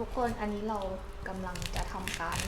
ทุกคนอันนี้เรากำลังจะทำการ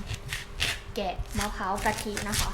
แกะมะพร้าวกะทินะคะ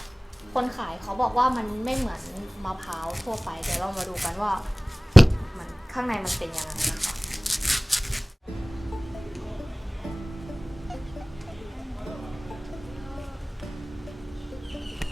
คนขายเขาบอกว่ามันไม่เหมือนมะพร้าวทั่วไปเดี๋ยวเรามาดูกันว่า มันข้างในมันเป็นยังไงนะคะ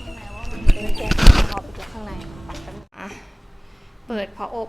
ข้างในว่ามันเป็นแกะเราไปแกะข้างในปัดกันอะเปิดพออบ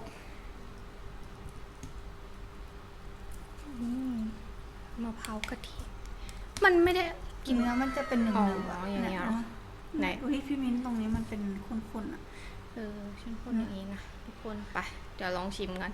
อืมมะพร้าวกะทิมันไม่ได้กินเนื้อมันจะเป็นหนึ่งอ๋อหนึ่งอะอย่างเงี้ยเนาะไหนดูที่พี่มิ้นตรงนี้มันเป็นข้นๆอะ เออฉันพูดอย่างนี้นะทุกคนไปเดี๋ยวลองชิมกัน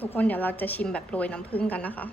ทุกคนเดี๋ยวเราจะชิมแบบโรยน้ำผึ้งกันนะคะ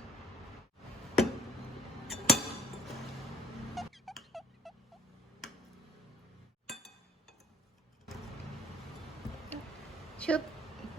ชึบ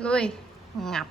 ลุยงับ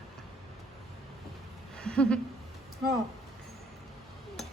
ก็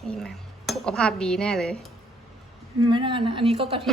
นี่ไหมสุขภาพดีแน่เลย ไม่น่านะ อันนี้ก็กะทิ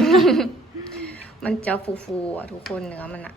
มันจะฟูๆอะทุกคนเนื้อมันอะ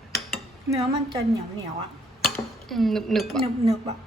เนื้อมันจะเหนียวเหนียวๆอะหนึบหนึบๆหอะนึบหนึบๆอะ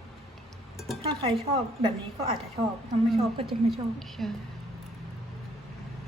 ถ้าใครชอบแบบนี้ก็อาจจะชอบ ถ้าไม่ชอบก็จะไม่ชอบใช่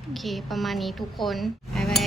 โอเค ประมาณนี้ทุกคน บ๊ายบาย